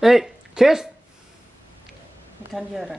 Hej! Tyst! Vi kan göra.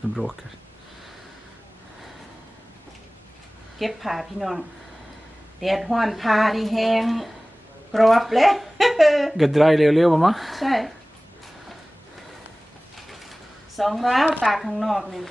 De bråkar. เก็บผ้าพี่น้องแดดห้อนผ้าดีแห้งกรอบเลย Ska dra Leo Leo mamma? ใช่สองร้าวตากข้างนอกเนี่ย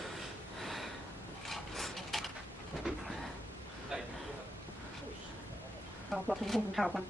เอาปลอกถุงถุงเท้าก่อน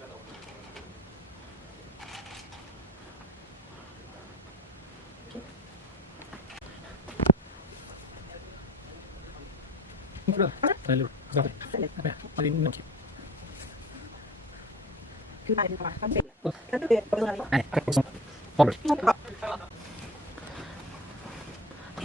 Eller hur? Ska vi? Ja, det är nog. คือไปดีกว่าทำเสร็จแล้วแล้วเดินไปเลย Nej, tack som Robert. What are you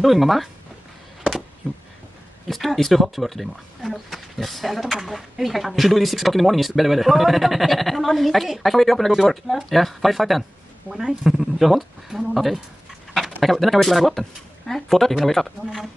doing mamma? It's, it's too hot to work today mamma. แต่ Yes. อันก็ต้องทำด้วยไม่มีใครทำ You should do it at 6 o'clock in the morning, it's better weather. โอ้ยต้องนอนอย่างนี้ I, สิ I can wake you up when I go to work. No. Yeah, 5, 5, 10. โอ้ยไม่ You want? นอนนอน Okay. I can, then I can wake you when I go up then. Huh? 4.30 when I wake up. นอนนอน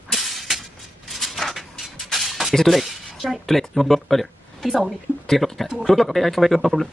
Is it too late? ใช่ Too late? You want to go up earlier? ที่สองนี่3 o'clock? Yeah. 2 o'clock? Okay, I can wake you up, no problem.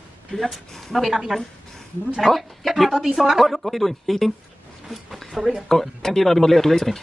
มาเวลาปีนั้นใช่ Oh, เก็บผ้าตอนตีสองแล้ว Oh, look, what are you doing? Eating? ตัวเรียก Go. Can't be gonna be more later, two days, I think.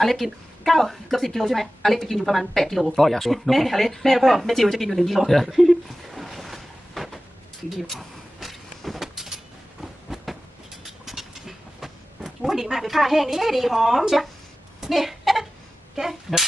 อเล็กกินเก้าเกือบสิบกิโลใช่ไหมอเล็กจะกินอยู่ประมาณแปดกิโล Oh, yeah, sure. No แม่ problem. อเล็กแม่พ่อแม่จิวจะกินอยู่หนึ่งกิโล Yeah. โอ้ยดีมากเลยผ้าแห้งนี่ดีหอมใช่นี่ แกทุก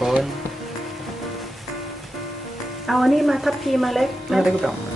คน เอาอันนี้มาทับพีมาเล็ก Ja, det går bra. อ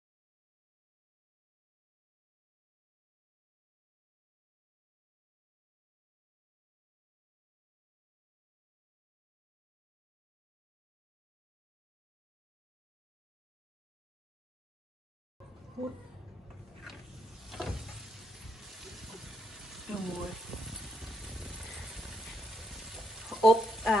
บอ่า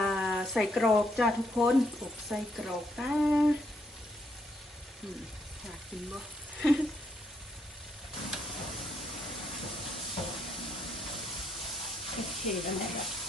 ใส่กรอกจ้าทุกคน อบใส่กรอกนะอืมอยากกินบ่โอเคแล้วไหนล่ะใส่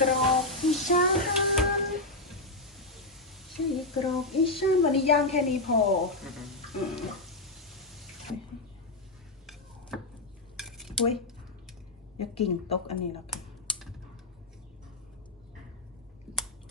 กรอกอีสานใส่กรอกอีสานวันนี้ย่างแค่นี้พออืมอุ้ยอย่ากิ่งตกอันนี้แล้วกัน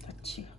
ตัดเชือก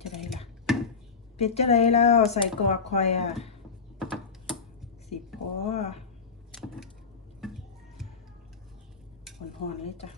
จะได้ละเป็ดจะได้แล้วใส่กรอกคอยอะ ห่อนๆเลยจ้ะ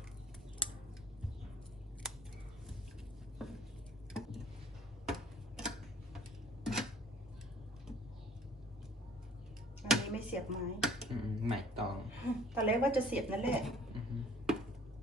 อันนี้ไม่เสียบไม้อืมไม่ต้อง ตอนแรกว่าจะเสียบนั่นแหละอือฮึ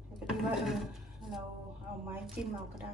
แต่พอดีว่าเออเราเอาไม้จิ้มเอาก็ได้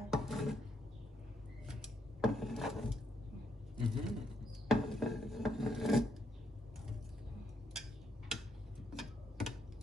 อือฮึ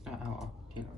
อะเอาออกทีละ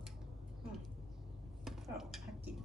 เอาหักกิน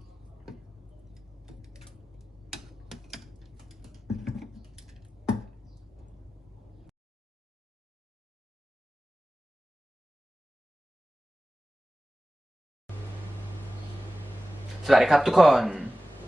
สวัสดีครับทุกคน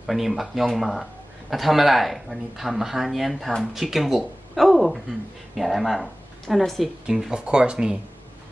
วันนี้บักยองมา มาทำอะไร วันนี้ทำอาหารเย็นทำชิคเก้นบุกโอ้มีอะไรบ้างอันนั้นสิจริง of course มี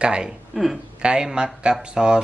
ไก่อืมไก่มักกับซอส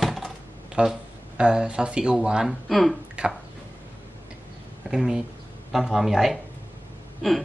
ซอสเอ่อซอสซีอิ๊วหวานอืมครับแล้วก็มีต้นหอมใหญ่อืม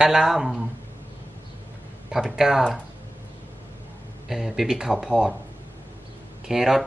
กะหล่ำพาปริก้าเอ่อเบบี้ข้าวโพดแครอท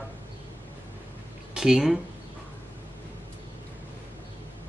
ขิง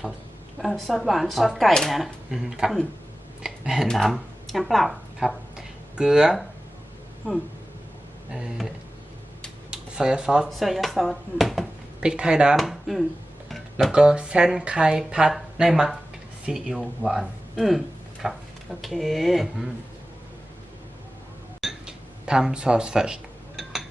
ซอส เอ่อ ซอสหวานซอสไก่นะนะอืมครับ อืมน้น้ำเปล่าำครับ เกลืออืมเอ่อซอยซอสโซยาซอสอืมพริกไทยดอืมำแล้วก็เส้นไข่ผัดในมักซีอิ๊วหวานอืมครับ โอเค ทำซอส first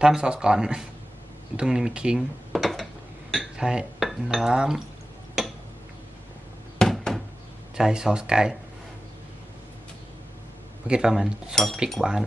ทำซอสก่อน ตรงนี้มีคิง ใช้น้ำ ใส่ซอสไก่โอเคประมาณซอสพริกหวาน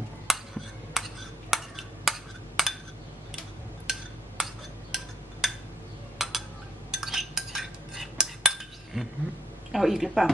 เอาอีกหรือเปล่า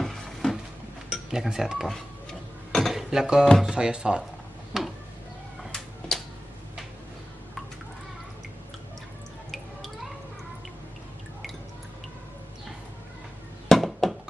Jag kan sätta på. แล้วก็ซอยซอส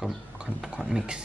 ก็คนคนมิกซ์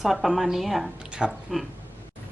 ซอส ประมาณนี้อะ ครับอืม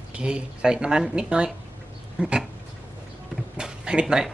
โอเค ใส่น้ำมันนิดหน่อย นิดหน่อย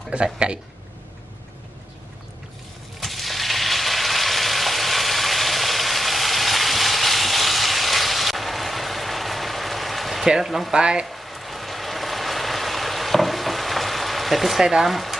แล้วก็ใส่ไก่ แครอทลงไปใส่พริกไทยดำ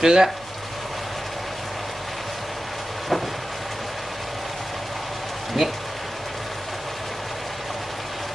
เกลือนี่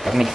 แบบนี้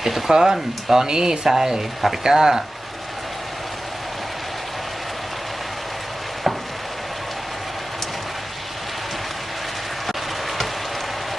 เด็กทุกคนตอนนี้ใส่ปาปริก้า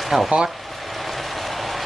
ข้าวโพด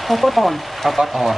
เขาก็อ่อนข้าวโพดอ่อน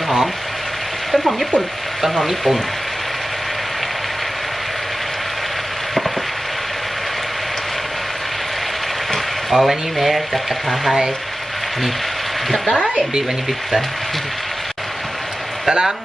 ต้นหอม ต้นหอมญี่ปุ่น ต้นหอมญี่ปุ่น เอาวันนี้แม่จับกระทะให้นี่จับได้บีบวันนี้บีบใส่ตะลัง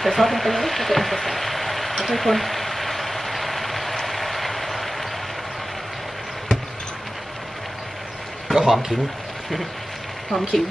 แต่ซอสลงไปเลยจะเป็นสดๆไม่ใช่คนก็หอมขิง หอมขิง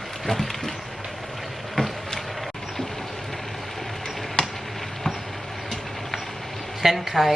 เส้นไข่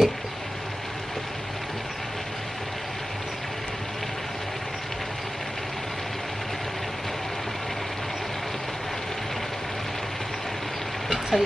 ใส่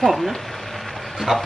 หอมนะครับ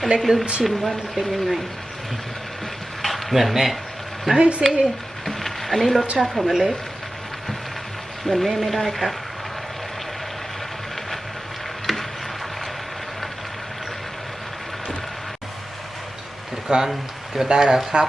อเล็กลืมชิมว่ามันเป็นยังไงเหมือนแม่ไม่สิอันนี้รสชาติของอเล็ก เหมือนแม่ไม่ได้ครับ ทุกคนเก็ได้แล้วครับ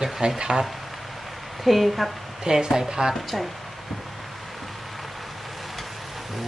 จะใช้ทัด เทครับ เทใส่ทัดใช่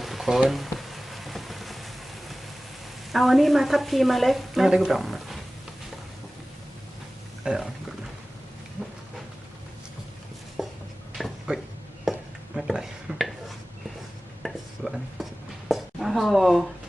ทุกคน เอาอันนี้มาทับพีมาเล็ก Ja, det går bra med. Ja, det går bra. Oj. Med dig. โอ้โห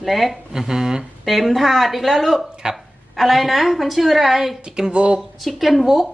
เล็ก Mhm. เต็มถาดอีกแล้วลูกครับอะไรนะ มันชื่ออะไร Chicken wok ชิคเก้นวุก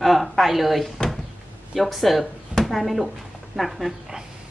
เออไปเลย ยกเสิร์ฟได้ไหมลูก หนักนะ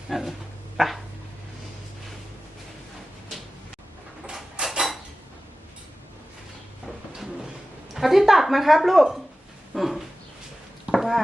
เออไป เอาที่ตักมาครับลูกอืมว่า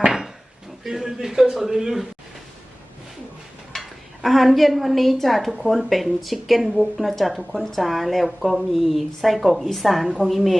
อาหารเย็นวันนี้จ้ะทุกคนเป็นชิคเก้นวุกนะจ๊ะทุกคนจ้าแล้วก็มีไส้กรอกอีสานของอีเม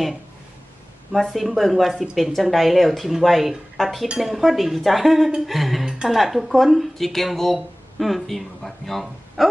มาซิมเบิงว่าสิเป็นจังใดแล้วทิมไว้อาทิตย์หนึ่งพอดีจ้ะนั่นละทุกคน Chicken wok อืม Fin back nyong โอ้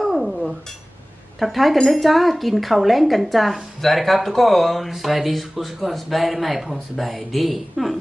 ทักทายกันเลยจ้า กินข้าวแรงกันจ้า Så är det kapp och korn สบายดีสุขุสุขคนสบายได้ไหมผมสบายดีอืม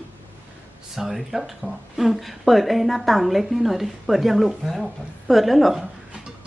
Så är det klart det kommer. อืมเปิดไอ้หน้าต่างเล็กนี่หน่อยดิ เปิดยังลูก Nej, jag hoppas. เปิดแล้วเหรอ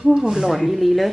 โอ้โหหลอนอีหลีเลย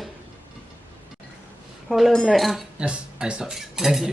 พอเริ่มเลยอะ Yes, I start. Thank you.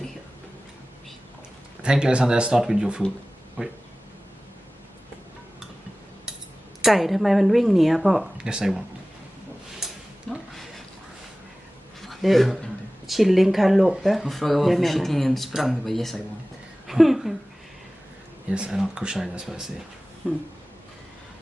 Thank you Alexander, I start with your food. Oj. ไก่ทำไมมันวิ่งหนีอะพ่อ Yes, I want. เดี๋ยวชินลิงคาโลกปะ Hon frågade Jag varför menar. kycklingen sprang. Jag bara yes I want. Yes, I don't koshai, that's what I say.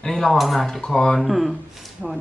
อันนี้ร้อนมากทุกคนอืมหอน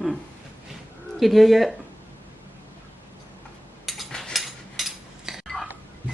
อืมกินเยอะๆ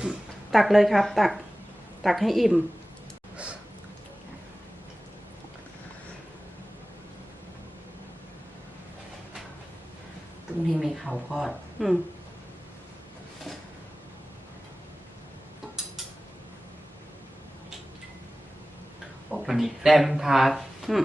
อืมตักเลยครับ ตัก ตักให้อิ่ม พรุ่งนี้มีข้าวทอด อืมวันนี้เต็มครับอืม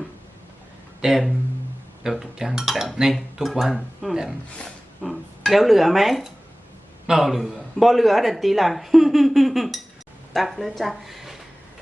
เต็มเดี๋ยวทุกอย่างเต็มนี่ทุกวันอืม เต็มอืมแล้วเหลือไหม เราเหลือ บ่เหลือเด็ดตีล่ะ ตักเลยจ้ะ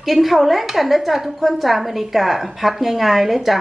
กินข้าวแรกกันเด้อจ้ะทุกคนจ้ะมื้อนี้กะพัดง่ายๆเลยจ้ะ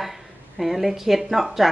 ให้อเล็กเฮ็ดเนาะจ้ะ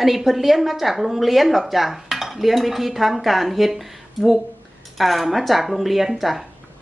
อันนี้เพิ่นเรียนมาจากโรงเรียนหรอกจ้ะเรียนวิธีทำการเฮ็ดวุกอ่ามาจากโรงเรียนจ้ะ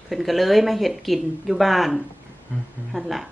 เพิ่นก็เลยมาเฮ็ดกินอยู่บ้านหั่นล่ะ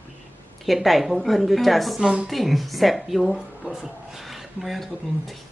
เฮ็ดได้ของเพิ่นอยู่จ้ะ Jag har inte fått någonting. แซ่บอยู่ Men jag har inte fått någonting.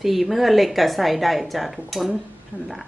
ทีเมื่อเล็กก็ใส่ได้จ้ะทุกคนหั่นล่ะ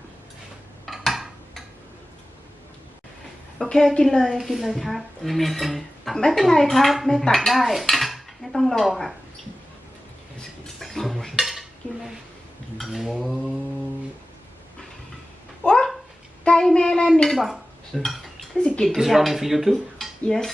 โอเคกินเลยกินเลยครับนี่แม่ต้องตักไม่เป็นไรครับ ไม่ตักได้ ไม่ต้องรอค่ะ กินเลยโอ้โอ้ไก่แม่แลนนี้บอกคือสิกินทุก Is อ it ย่าง running for you too? yes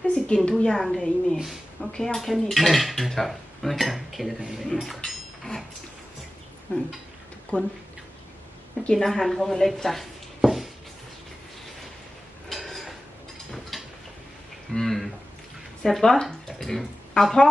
คือสิกินทุกอย่างเลยอีเมย์โอเคเอาแค่นี้ก่อน Nej, jag tar. ไม่ใช่โอเคเดี๋ยวกันเดี๋ยวกันอืมทุกคนมากินอาหารของอเล็กจ้ะ Mm. แซ่บบ่เอาพ่อ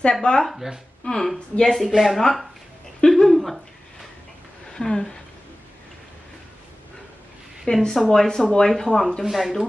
แซ่บบ่ Yes. อืม yes อีกแล้วเนาะหมดอืมเป็นสวอยสวอยทองจังใดดู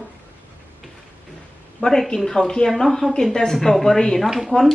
บ่ได้กินข้าวเที่ยงเนาะเขากินแต่สตรอเบอรี่เนาะทุกคน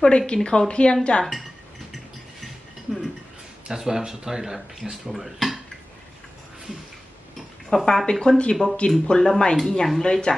บ่ได้กินข้าวเที่ยงจ้ะอืม That's why I'm so tired, I'm picking strawberries. พ่อปาเป็นคนที่บ่กินผลไม้อีหยังเลยจ้ะ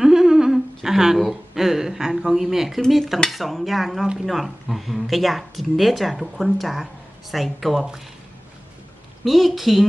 อืมอาหารเอออาหารของอีแม่ คือมีตั้งสองอย่างเนาะพี่น้องก็อยากกินเด้จ้ะทุกคนจ้ะใส่กรอกมีขิง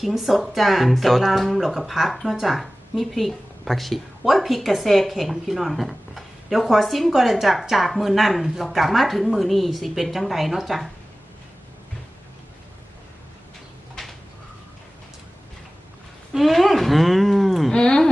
ขิงสดจ้ะขิงสกระด หลำแล้วก็พักเนาะจ้ะมีพริก ผักชี โอ้ยพริกกระแซแข็งพี่น้อง เดี๋ยวขอซิมก่อนนะจากจากมือนั่นเรากลับมาถึงมือนี่สิเป็นจังใดเนาะจ้ะอืมอืมอืม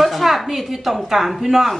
รสชาตินี่ที่ต้องการพี่น้อง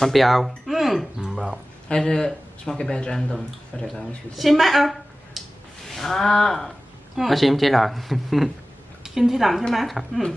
มันเปรี้ยวอืมอืมบรา Här eh, smakar bättre än de förra gången. ชิมไหมเอา Ah. อืมมาชิมทีหลัง กินทีหลังใช่ไหมครับ อืม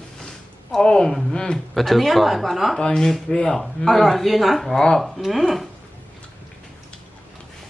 Åh, mm. ก็อันถือนี้อก่อร่อนยกว่าเนาะ Ta en nyp ja. อร่อยดีนะ Ja, อืม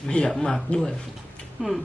men jag mak ด้วยอืม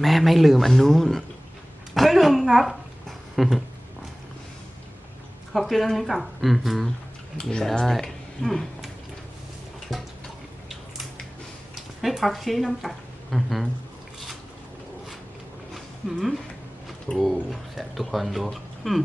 แม่ไม่ลืมอันนู้นไม่ลืมครับข อกินอันนี้ก่อนอือหือกินได้อืมให้พักชี้น้ำกัดอือหืออืมโอ้แซ่บทุกคนดูอืม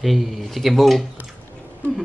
เฮ้ชิคเก้นบูอืม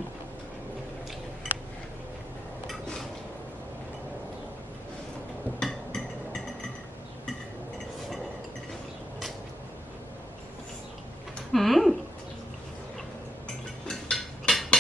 อืม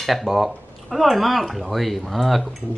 แซ่ บบอกอร่อยมาก อร่อยมากอู้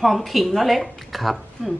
หอมขิงเนาะเล็ก ครับ อืม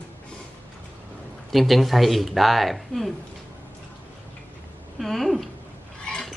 จริงๆใส่อีกได้ อืมอืม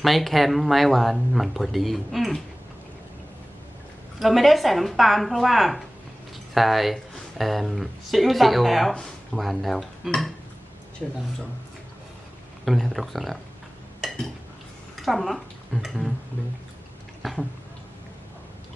ไม่เค็มไม่หวานมันพอดี อืมเราไม่ได้ใส่น้ำตาลเพราะว่าใส่เอ่มซีอิ๊วซีอิ๊วดำแล้ว หวานแล้วอืม Kör den så. Men det heter också det. จำเนาะ Mhm. อ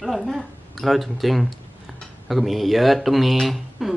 ร่อยมากอร่อยจริงๆ แล้วก็มีเยอะตรงนี้ อืม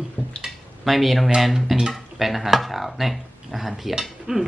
ไม่มีโรงแรมอันนี้เป็นอาหารเช้าเนี่ยอาหารเที่ยงอืม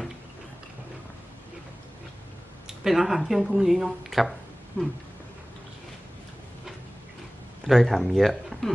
เป็นอาหารเที่ยงพรุ่งนี้เนาะ ครับอืม เลยทำเยอะอื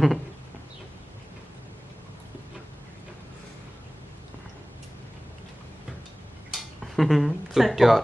มสุดยอด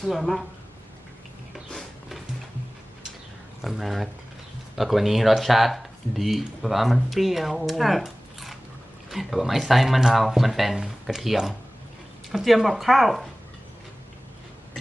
อร่อยมาก ประมาณแล้วก็วันนี้รสชาติดีเพราะว่ามันเปรี้ยวใช่แต่ว่าไม่ใส่มะนาวมันเป็นกระเทียม กระเทียมกับข้าว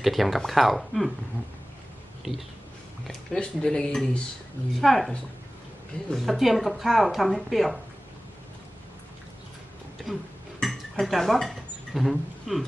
กระเทียมกับข้าวอืม ดี Just du lägger i ris. i- ใช่ Gud. กระเทียมกับข้าวทำให้เปรี้ยวอืมเข้าใจปะอือฮึอืม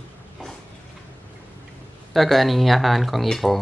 แล้วก็อันนี้อาหารของอีผม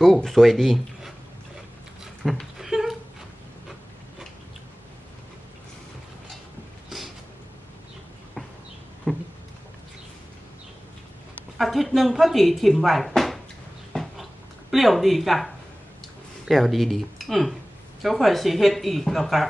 อู้สวยดี อาทิตย์หนึ่งพ่อตีถิ่มไว้เปรี้ยวดีจ้ะเปรี้ยวดีดี อืมแล้วค่อยสิเฮ็ดอีกแล้วก็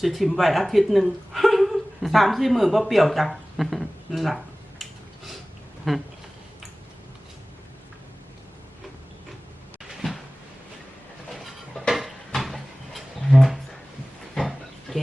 สิถิ่มไว้อาทิตย์หนึ่งสามสี่มือบ่เปรี้ยวจ้ะนั่นแหละ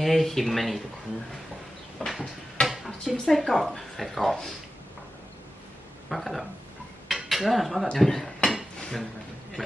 แค่ชิมมันนี่ทุกคนเอาชิมไส้กรอกใส่กรอบมากกระดับ Ja, den smakar. มันไม่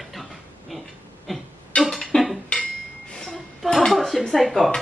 โอ้ชิมไส้กรอก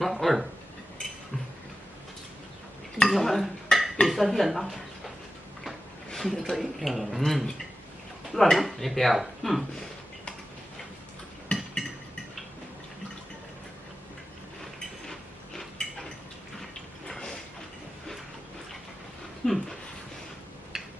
มากเอ้ยแล้วมันปีเสถียรเนาะอืมอร่อยนะ นี่เปรี้ยวอืม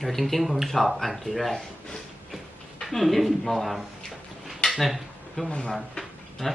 แต่จริงๆผมชอบอันที่แรกอืมที่เมื่อวานนี่เพิ่งเมื่อวานนะ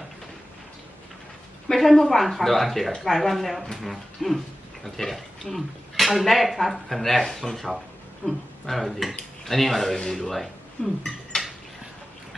ไม่ใช่เมื่อวานครับเดี๋ยวอันที่แรกหลายวันแล้ว อือฮึอืมอันที่แรกอืมอันแรกครับ อันแรกผมชอบอืม อร่อยดี อันนี้อร่อยดีด้วยอืม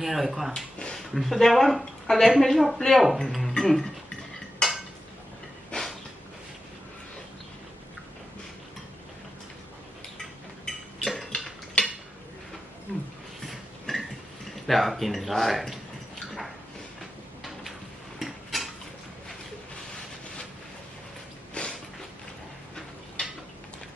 Det är röj kvar. แสดงว่าอเล็กไม่ชอบเปรี้ยว อืมอืม เดี๋ยวเอากินได้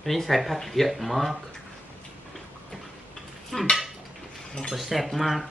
อันนี้ใส่ผักเยอะมาก Och på säppmark.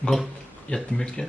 Gott jättemycket.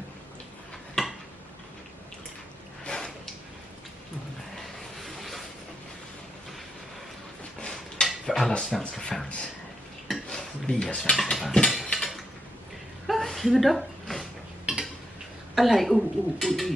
คือเด้ออะไรอูอูอูอี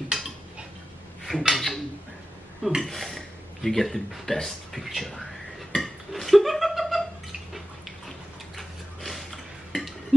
อืม You get the best picture.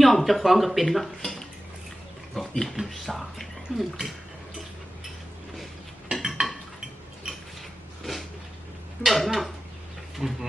ย่องเจะคล้าของกับเป็นเนาะ Och i USA. อร่อยมาก อือฮึ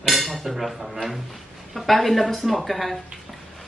แล้วก็สำหรับฝั่งนั้น Pappa vill bara smaka här.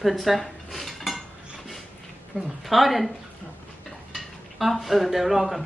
Pölse. Ta den. Ja, เออเดี๋ยวรอก่อน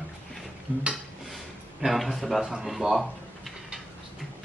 แล้วพัสดุสั่งมันบอก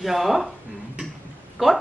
Ja, อืม gott.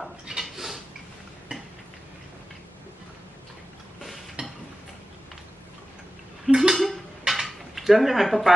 ดี๋ยวให้หายป๊าป๊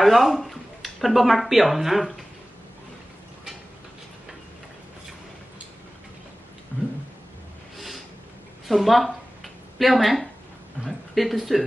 วไหม Nej, Lite sur.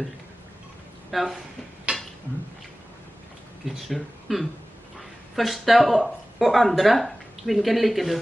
Ja. lite sur. Mm. Första och, och andra, vilken ligger du?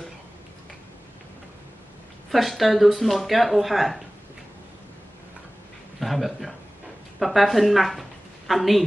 Första du smakar och här. Det här vet jag. ป้าป้าเพิ่นมักอันนี้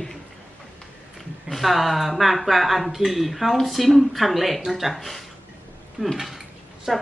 อ่ามากกว่าอันที่เฮาซิมครั้งแรกเนาะจ๊ะอืมสับ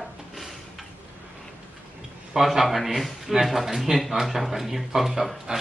พ่อชอบอันนี้นายชอบอันนี้น้องชอบอันนี้พ่อชอบอัน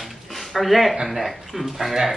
อันแรกอันแรกครั้งแรก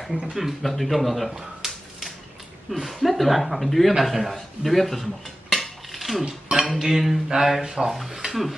Men tycker du om den andra? อืมไม่เป็นไรครับ Men du vet, That's nice. du vet vad som är. อืมอันกินได้สอง อืม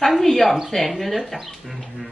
ทั้งที่หย่อมแสงเลยแล้วจ้ะอือหือ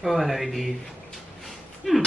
โอ้อะไรดีอืม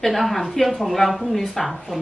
เป็นอาหารเที่ยงของเราพรุ่งนี้สามคน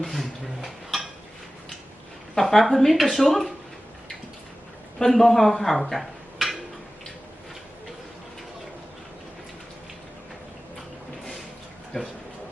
ป๊าป๊าเพิ่นมีประชุมเพิ่นบ่ฮอข่าวจ้ะ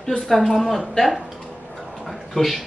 Du ska ha möte. Kurs.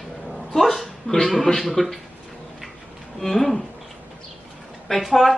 Kurs? Kurs, Mm. kurs med Kurt. อืมไปทอด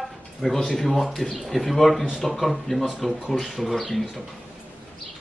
Because if you want, if, if you work in Stockholm, you must go course for working in Stockholm.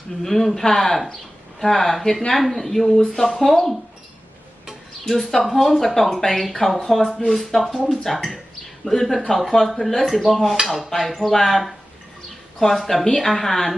อืมถ้าถ้าเหตุงานอยู่สต็อกโฮล์มอยู่สต็อกโฮล์มก็ต้องไปเข้าคอร์สอยู่สต็อกโฮล์มจ้ะมื้ออื่นเพิ่นเข้าคอร์สเพิ่นเลยสิบ่ฮอเข้าไป เพราะว่าคอร์สก็มีอาหาร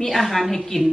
มีอาหารให้กิน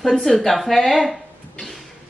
เพิ่นซื้อกาแฟ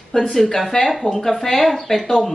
เพิ่นซื้อกาแฟ ผงกาแฟไปต้ม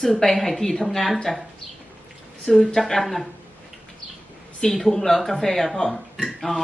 ซื้อไปให้ที่ทำงานจ้ะซื้อจักอันน่ะสี่ถุงเหรอกาแฟอะพ่ออ๋อ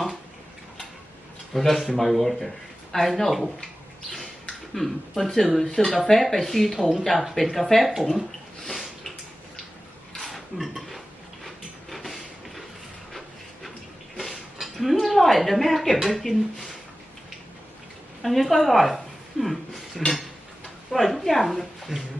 But that's to my worker. I know อืมคนซื้อซื้อกาแฟไปซีถุงจะเป็นกาแฟผงอืมอืมอร่อยเดี๋ยวแม่เก็บไว้กิน อันนี้ก็อร่อย อืมอร่อยทุกอย่างเลยอือหือ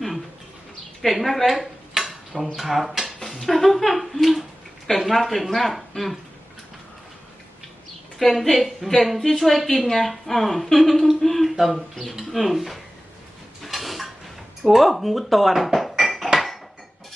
อืมเก่งมากเลย ตรงครับ เก่งมากเก่งมาก อืมเก่งที่เก่งที่ช่วยกินไงอืมต้องกิน อืมโอ้หมูตอน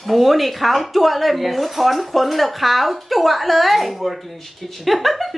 หมูนี่ขาวจั่วเลยหมูถอนขนแล้วขาวจั่วเลย You work in the kitchen.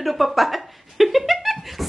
ดูปะปะ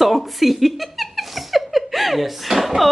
สองสี yes. โอ้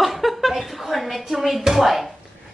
ไอ้ทุกคนมาช่วยด้วย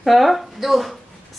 เหรอดู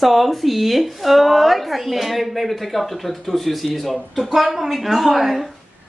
สองสี เอ้ยคักแน่ Maybe, maybe take up to 22 so you see his arm. ทุกคนผมมีด้วย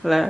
แล้ว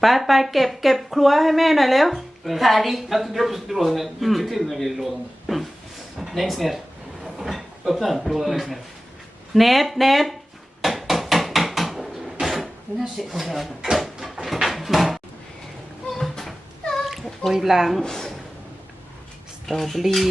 ไปไปเก็บเก็บครัวให้แม่หน่อยเร็วค่ะดิ Kan inte dra upp lådan? Tryck till den grejen i lådan. Längst ner. Öppna den, lådan längst ner. เน็ตเน็ตน่าสิคนเดียวโอ้ยล้างสตรอเบอรี่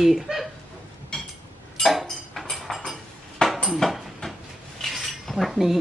อืมวัดนี้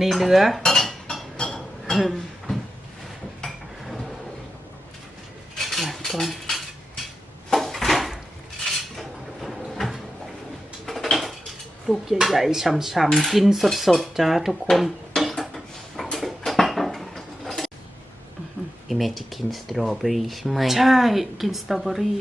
นี่เหลืออืมล้างก่อน ลูกใหญ่ๆช่ำๆกินสดๆจ้าทุกคนอีเมจิกินสตรอเบอรี่ใช่ไหมใช่ กินสตรอเบอรี่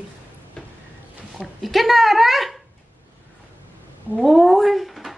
ทุกคนอีกแค่นาระโอ้ย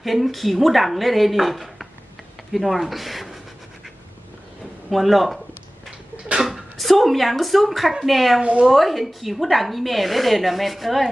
เห็นขี่หูดังเลยเลยนี่ พี่น้องหัวหลอกซุ่มอย่างซุ่มคักแนว โอ้ย เห็นขี่หูดังอีเมลได้เด่นนะแม่เอ้ย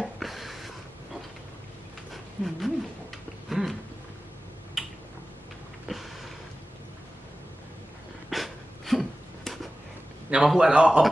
อย่ามาพูดแล้วเอา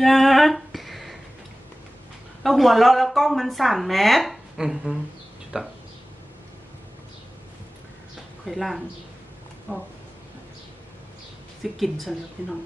อย่าแล้วหัวเราะแล้วกล้องมันสั่นแมสอือหือจุดตัดค่อยล่างออกสิกินฉันแล้วพี่น้อง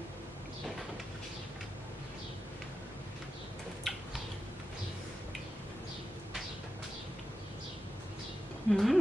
ม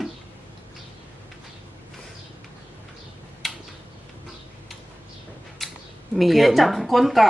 มีโอเคเยอะจัมาบกทุกคนก็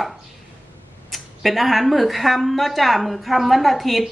เป็นอาหารมือค่ำเนาะจ้ามือค่ำวันอาทิตย์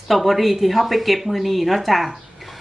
สตรอรอเบอรี่ที่เฮาไปเก็บมื้อนี้เนาะจ้ะ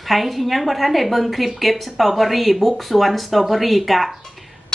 ไผที่ยังบ่ทันได้เบิ่งคลิปเก็บสตรอเบอรี่บุกสวนสตรอเบอรี่กะ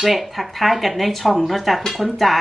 แวะทักทายกันในช่องเนาะจ้ะทุกคนจ๋า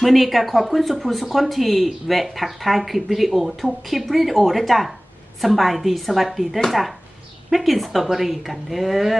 มื้อนี้ก็ขอบคุณสุภูสุคนที่แวะทักทายคลิปวิดีโอ ทุกคลิปวิดีโอเด้อจ้ะ สบายดีสวัสดีด้อจ้ะไม่กินสตรอเบอรี่กันเด้อ